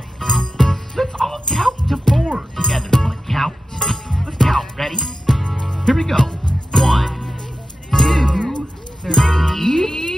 count. Let's all count to four together. Wanna count? Let's count. Ready? Here we go. One, two, three.